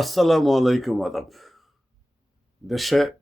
আসসালামু আলাইকুম, আদাব। দেশে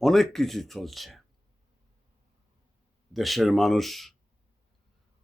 অনেক কিছু চলছে। দেশের মানুষ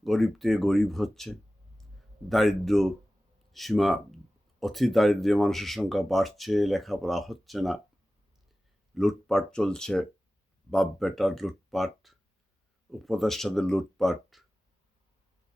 গরিব থেকে গরিব হচ্ছে। দারিদ্র সীমা, অতি দারিদ্র্য মানুষের সংখ্যা বাড়ছে, লেখাপড়া হচ্ছে না। লুটপাট চলছে বাপ বেটার লুটপাট, উপদেষ্টাদের লুটপাট।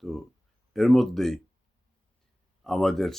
তো এর মধ্যেই আমাদের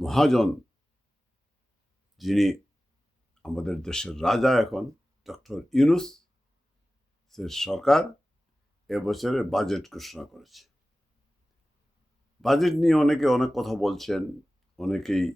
মহাজন, যিনি আমাদের দেশের রাজা এখন, ডক্টর ইউনুস সরকার এবছরের বাজেট ঘোষণা করেছে। বাজেট নিয়ে অনেকে অনেক কথা বলছেন, অনেকেই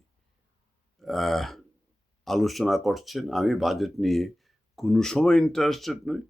আলোচনা করছেন। আমি বাজেট নিয়ে কোনো সময় ইন্টারেস্টেড নই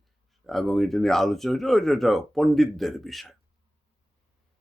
এবং এটা নিয়ে আলোচনা এটা এটা পণ্ডিতদের বিষয়।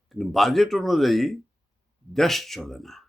কিন্তু বাজেট অনুযায়ী দেশ চলে না।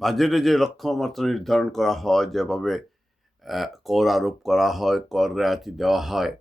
বাজেটে যে লক্ষ্যমাত্রা নির্ধারণ করা হয়, যেভাবে কর আরোপ করা হয়, কর রেয়াতি দেওয়া হয়,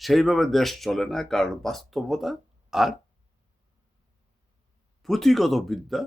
সেইভাবে দেশ চলে না, কারণ বাস্তবতা আর পুঁথিগত বিদ্যা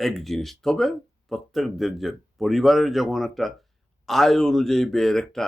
এক জিনিস। তবে প্রত্যেক যে পরিবারের যখন একটা আয় অনুযায়ী ব্যয়ের একটা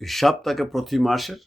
হিসাব থাকে প্রতি মাসের,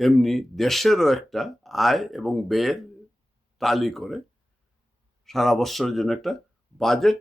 তেমনি দেশেরও একটা আয় এবং ব্যয়ের তালি করে সারা বছরের জন্য একটা বাজেট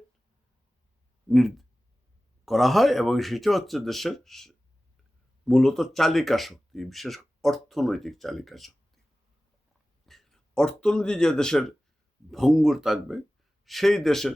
করা হয় এবং সেটা হচ্ছে দেশের মূলত চালিকা শক্তি, বিশেষ অর্থনৈতিক চালিকা শক্তি। অর্থনীতি যে দেশের ভঙ্গুর থাকবে, সেই দেশের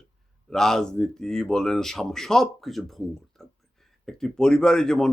রাজনীতি বলেন সব কিছু ভঙ্গুর থাকবে। একটি পরিবারে যেমন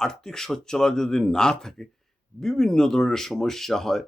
আর্থিক সচ্ছলতা যদি না থাকে, বিভিন্ন ধরনের সমস্যা হয়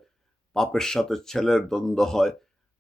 বাপের সাথে ছেলের দ্বন্দ্ব হয়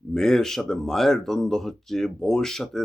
মেয়ের সাথে মায়ের দ্বন্দ্ব হচ্ছে, বউয়ের সাথে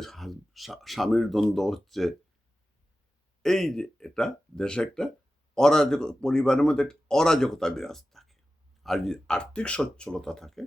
স্বামীর দ্বন্দ্ব হচ্ছে। এই যে এটা দেশে একটা অরাজক, পরিবারের মধ্যে একটা অরাজকতা বিরাজ থাকে। আর যদি আর্থিক সচ্ছলতা থাকে,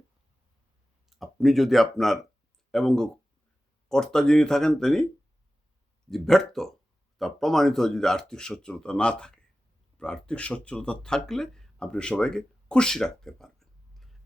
আপনি যদি আপনার এবং কর্তা যিনি থাকেন তিনি যে ব্যর্থ তা প্রমাণিত যদি আর্থিক সচ্ছলতা না থাকে আর্থিক সচ্ছলতা থাকলে আপনি সবাইকে খুশি রাখতে পারবেন।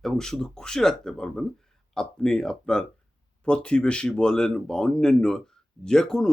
এবং শুধু খুশি রাখতে পারবেন আপনি আপনার প্রতিবেশী বলেন বা অন্যান্য যে কোনো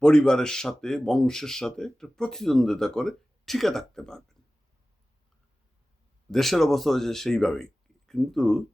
পরিবারের সাথে, বংশের সাথে একটা প্রতিদ্বন্দ্বিতা করে ঠিকে থাকতে পারবেন। দেশের অবস্থা হয়েছে সেইভাবেই। কিন্তু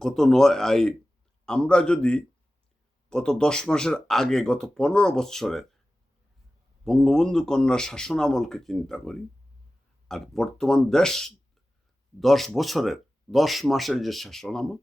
গত নয়, আই, আমরা যদি গত দশ মাসের আগে, গত পনেরো বৎসরের বঙ্গবন্ধু কন্যার শাসনামলকে চিন্তা করি, আর বর্তমান দেশ দশ বছরের দশ মাসের যে শাসন শাসনামল,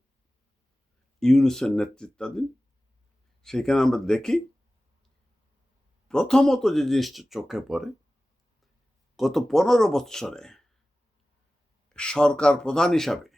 ইউনুসের নেতৃত্বাধীন, সেখানে আমরা দেখি প্রথমত যে জিনিসটা চোখে পড়ে, গত পনেরো বৎসরে সরকার প্রধান হিসাবে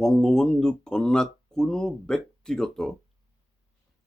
বঙ্গবন্ধু কন্যা কোনো ব্যক্তিগত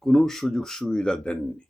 কোনো সুযোগ সুবিধা দেননি।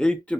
এইটা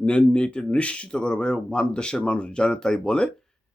নেননি এইটা নিশ্চিত করবে এবং দেশের মানুষ জানে, তাই বলে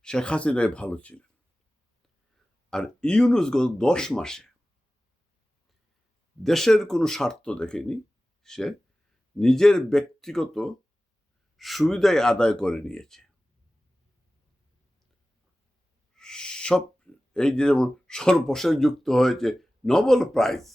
শেখ হাসিনাই ভালো ছিলেন। আর ইউনুস গত দশ মাসে দেশের কোনো স্বার্থ দেখেনি, সে নিজের ব্যক্তিগত সুবিধাই আদায় করে নিয়েছে। সব এই যে যেমন সর্বশেষ যুক্ত হয়েছে নোবেল প্রাইজ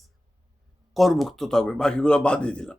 করমুক্ত থাকবে, বাকিগুলো বাদই দিলাম।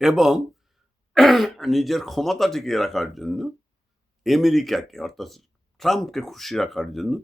এবং নিজের ক্ষমতা টিকিয়ে রাখার জন্য আমেরিকাকে, অর্থাৎ ট্রাম্পকে খুশি রাখার জন্য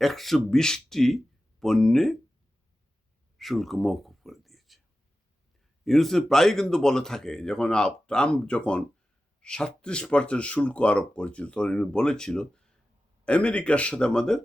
একশো বিশটি পণ্যে শুল্ক মৌকুব করে দিয়েছে। ইউনিসেফ প্রায়ই কিন্তু বলে থাকে, যখন ট্রাম্প যখন সাতত্রিশ পার্সেন্ট শুল্ক আরোপ করেছিল, তখন বলেছিল, আমেরিকার সাথে আমাদের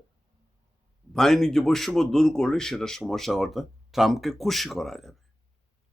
বাণিজ্য বৈষম্য দূর করলে সেটা সমস্যা অর্থাৎ ট্রাম্পকে খুশি করা যাবে।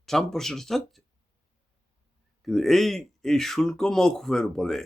ট্রাম্পও সেটা চাচ্ছে। কিন্তু এই এই শুল্ক মৌকুফের বলে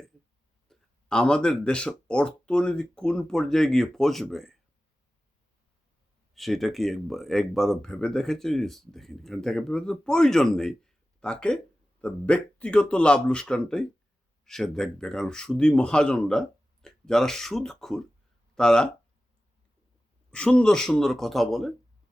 আমাদের দেশের অর্থনীতি কোন পর্যায়ে গিয়ে পৌঁছবে, সেটা কি একবার, একবারও ভেবে দেখেছে? দেখিনি। কারণ তাকে ভেবে তো প্রয়োজন নেই। তাকে তার ব্যক্তিগত লাভ লুস্কানটাই সে দেখবে। কারণ সুদী মহাজনরা যারা সুদখুর, তারা সুন্দর সুন্দর কথা বলে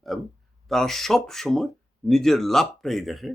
এবং তারা সব সময় নিজের লাভটাই দেখে।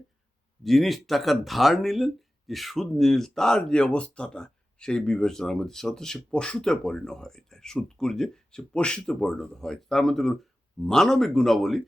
জিনিস টাকা ধার নিলেন, যে সুদ নিলেন, তার যে অবস্থাটা সেই বিবেচনার মধ্যে সত্য সে পশুতে পরিণত হয়ে যায় সুৎকুর যে সে পশুতে পরিণত হয়। তার মধ্যে কোনো মানবিক গুণাবলী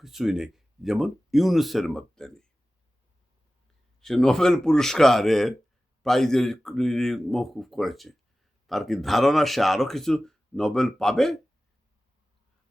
কিছুই নেই। যেমন ইউনুসের মধ্যে নেই। সে নোবেল পুরস্কারের প্রাইজের মৌকুফ করেছে। তার কি ধারণা সে আরও কিছু নোবেল পাবে?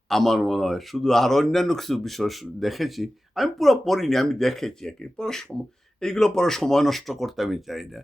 আমার মনে হয় শুধু আর অন্যান্য কিছু বিষয় দেখেছি। আমি পুরো পড়িনি, আমি দেখেছি একে পরে সময় এইগুলো পরে সময় নষ্ট করতে আমি চাই না।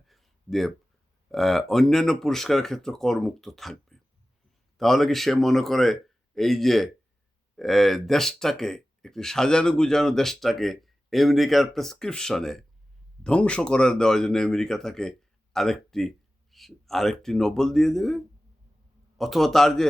যে অন্যান্য পুরস্কারের ক্ষেত্রে করমুক্ত থাকবে। তাহলে কি সে মনে করে এই যে দেশটাকে, একটি সাজানো গুজানো দেশটাকে আমেরিকার প্রেসক্রিপশনে ধ্বংস করার দেওয়ার জন্য আমেরিকা তাকে আরেকটি আরেকটি নোবেল দিয়ে দেবে? অথবা তার যে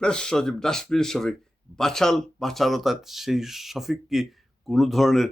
প্রেস সচিব, ডাস্টবিন শফিক বাছাল বাছালও তার সেই শফিক কি কোনো ধরনের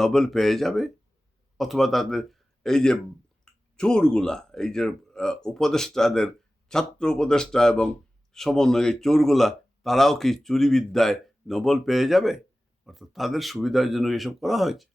নোবেল পেয়ে যাবে? অথবা তাদের এই যে চোরগুলা এই যে উপদেষ্টাদের ছাত্র উপদেষ্টা এবং সমন্বয় এই চোরগুলা তারাও কি চুরিবিদ্যায় নোবেল পেয়ে যাবে? অর্থাৎ তাদের সুবিধার জন্য এসব করা হয়েছে?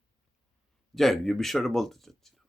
যাই হোক, যে বিষয়টা বলতে চাচ্ছিলাম।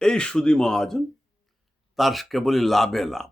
এই সুদী মহাজন তার কেবলই লাভে লাভ।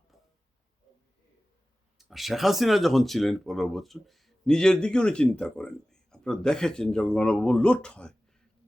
আর শেখ হাসিনা যখন ছিলেন পনেরো বছর নিজের দিকে উনি চিন্তা করেননি। আপনারা দেখেছেন যখন গণভবন লুট হয়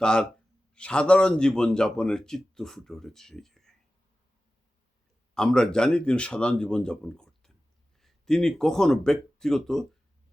তার সাধারণ জীবনযাপনের চিত্র ফুটে উঠেছে সেই জায়গায়। আমরা জানি তিনি সাধারণ জীবনযাপন করতেন। তিনি কখনো ব্যক্তিগত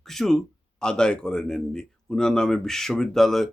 কিছু আদায় করে নেননি। উনার নামে বিশ্ববিদ্যালয়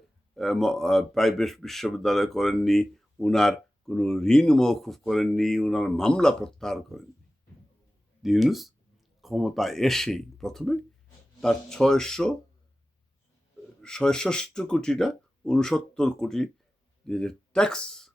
প্রাইভেট বিশ্ববিদ্যালয় করেননি, উনার কোনো ঋণ মৌকুফ করেননি, উনার মামলা প্রত্যাহার করেননি। ইউনুস ক্ষমতা এসেই প্রথমে তার ছয়শো, ছয়ষষ্ঠ কোটিটা উনসত্তর কোটি যে ট্যাক্স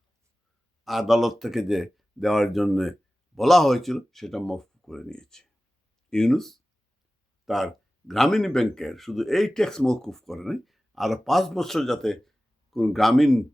আদালত থেকে যে দেওয়ার জন্য বলা হয়েছিল, সেটা মফ করে নিয়েছে ইউনুস তার গ্রামীণ ব্যাংকের শুধু এই ট্যাক্স মৌকুফ করে নাই আরও পাঁচ বছর যাতে কোন গ্রামীণ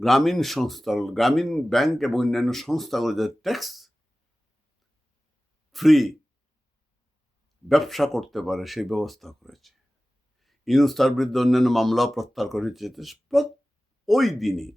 গ্রামীণ সংস্থা, গ্রামীণ ব্যাংক এবং অন্যান্য সংস্থাগুলো যাতে ট্যাক্স ফ্রি ব্যবসা করতে পারে, সেই ব্যবস্থা করেছে। ইউনুস তার বিরুদ্ধে অন্যান্য মামলাও প্রত্যাহার করেছে প্র- ওই দিনই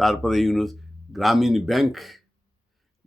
তারপরে ইউনুস গ্রামীণ ব্যাংক,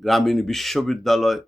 গ্রামীণ বিশ্ববিদ্যালয়,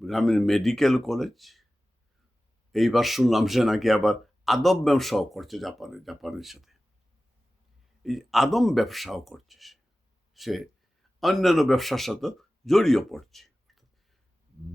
গ্রামীণ মেডিকেল কলেজ, এইবার শুনলাম সে নাকি আবার আদব ব্যবসাও করছে জাপানে, জাপানের সাথে। এই আদম ব্যবসাও করছে সে। সে অন্যান্য ব্যবসার সাথে জড়িয়ে পড়ছে।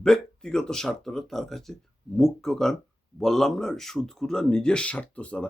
ব্যক্তিগত স্বার্থটা তার কাছে মুখ্য, কারণ বললাম না সুদকুরা নিজের স্বার্থ ছাড়া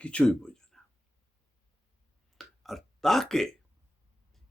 কিছুই বোঝে তাকে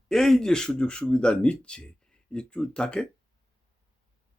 এই যে সুযোগ সুবিধা নিচ্ছে একটু তাকে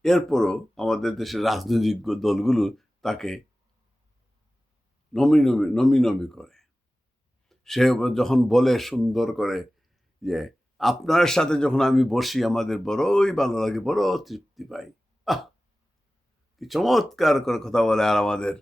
এরপরও আমাদের দেশের রাজনৈতিক দলগুলো তাকে নমি নমি নমি নমি করে। সে যখন বলে সুন্দর করে যে, আপনার সাথে যখন আমি বসি, আমাদের বড়ই ভালো লাগে, বড় তৃপ্তি পাই। আহ! কি চমৎকার করে কথা বলে। আর আমাদের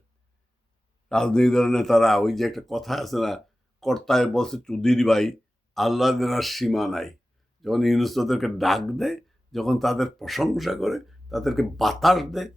রাজনৈতিক দলের নেতারা, ওই যে একটা কথা আছে না, কর্তায় বলছে, চুদির ভাই। আল্লাহদের আর সীমা নাই। যখন ইউনুস তাদেরকে ডাক দেয়, যখন তাদের প্রশংসা করে, তাদেরকে বাতাস দেয়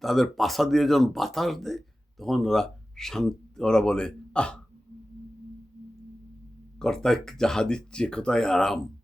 তাদের পাশা দিয়ে যখন বাতাস দেয়, তখন ওরা শান্তি, ওরা বলে, আহ, কর্তায় যাহা দিচ্ছে কোথায় আরাম?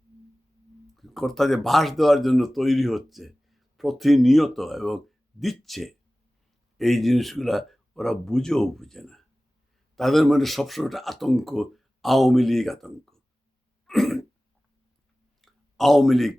কর্তা যে বাস দেওয়ার জন্য তৈরি হচ্ছে, প্রতিনিয়ত এবং দিচ্ছে, এই জিনিসগুলা ওরা বুঝেও বুঝে না। তাদের মধ্যে সবসময় একটা আতঙ্ক আওয়ামী লীগ আতঙ্ক। আওয়ামী লীগ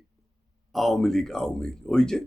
আওয়ামী লীগ আওয়ামী লীগ। ওই যে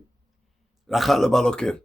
রাখাল বালকের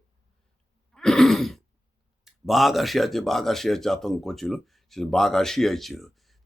বাঘ আসিয়াছে বাঘ আসিয়াছে আতঙ্ক ছিল, সে বাঘ আসিয়াই ছিল।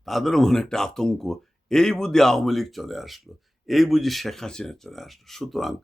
তাদেরও মনে একটা আতঙ্ক। এই বুদ্ধি আওয়ামী লীগ চলে আসলো। এই বুঝি শেখ হাসিনা চলে আসলো। সুতরাং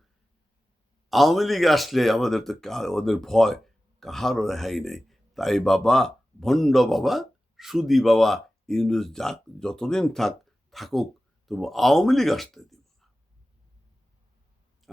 আওয়ামী লীগ আসলে আমাদের তো ওদের ভয় কাহারও রেহাই নেই। তাই বাবা, ভণ্ড বাবা, সুদি বাবা ইউনুস যাক যতদিন থাক থাকুক, তবু আওয়ামী লীগ আসতে দিব না।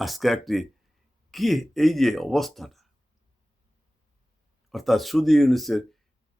আজকে একটি কি এই যে অবস্থাটা? অর্থাৎ সুদি ইউনুসের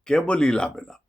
কেবলই লাভে লাভ।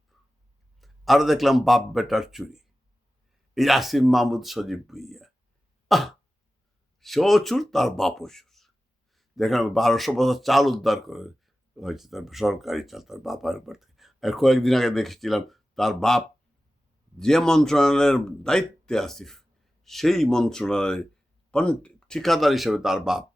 আরও দেখলাম বাপ বেটার চুরি। এই আসিম মাহমুদ সজীব ভুইয়া। আহ! সেও চুর তার বাপও চুর দেখলাম বারোশো বছর চাল উদ্ধার করে হয়েছে, তার সরকারি চাল, তার থেকে আর কয়েকদিন আগে দেখেছিলাম তার বাপ যে মন্ত্রণালয়ের দায়িত্বে আসিফ সেই মন্ত্রণালয়ের কন- ঠিকাদার হিসেবে তার বাপ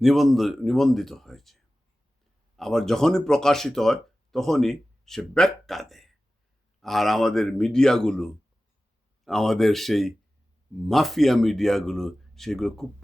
নিবন্ধ, নিবন্ধিত হয়েছে। আবার যখনই প্রকাশিত হয়, তখনই সে ব্যাখ্যা দেয়। আর আমাদের মিডিয়াগুলো, আমাদের সেই মাফিয়া মিডিয়াগুলো, সেগুলো খুব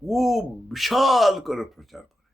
খুব বিশাল করে প্রচার করে।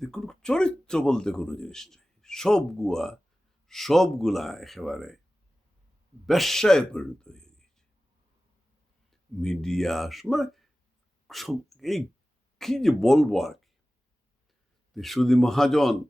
দেখুন, চরিত্র বলতে কোনো জিনিস নেই। সবগুলা সবগুলা একেবারে ব্যবসায় পরিণত হয়ে গেছে। মিডিয়া মানে সব- এই কি যে বলব আর কি। শুধু মহাজন,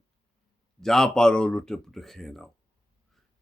যা পারো লুটে পুটে খেয়ে নাও।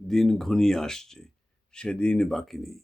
দিন ঘনিয়ে আসছে, সেদিন বাকি নেই।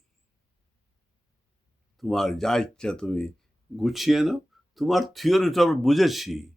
তোমার যা ইচ্ছা তুমি গুছিয়ে নাও। তোমার থিওরিটা আমরা বুঝেছি।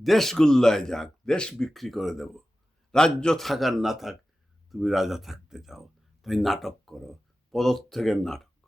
দেশ গুল্লায় যাক, দেশ বিক্রি করে দেব। রাজ্য থাকার না থাক, তুমি রাজা থাকতে চাও। তাই নাটক করো, পদত্যাগের নাটক।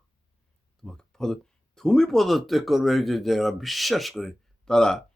তোমাকে পদ, তুমি পদত্যাগ করবে যে, যারা বিশ্বাস করে, তারা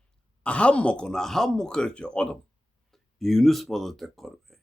আহাম্মক না, আহাম্মকের চেয়ে অদম। ইউনুস পদত্যাগ করবে।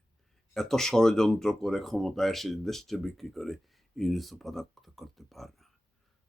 এত ষড়যন্ত্র করে ক্ষমতায় এসে দেশটা বিক্রি করে, ইউনুস পদত্যাগ করতে পারে না।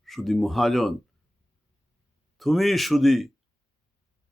শুধু মহাজন, তুমি শুধু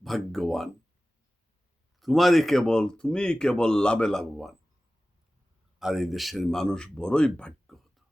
ভাগ্যবান। তোমারই কেবল তুমি কেবল লাভে লাভবান। আর এই দেশের মানুষ বড়ই ভাগ্য হতো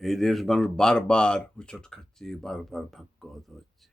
এই দেশ মানুষ বারবার হুচট খাচ্ছে, বারবার ভাগ্য হতে হচ্ছে।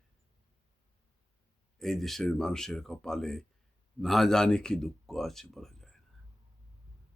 এই দেশের মানুষের কপালে না জানি কি দুঃখ আছে বলা যায় না।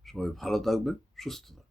সবাই ভালো থাকবেন, সুস্থ থাকবেন।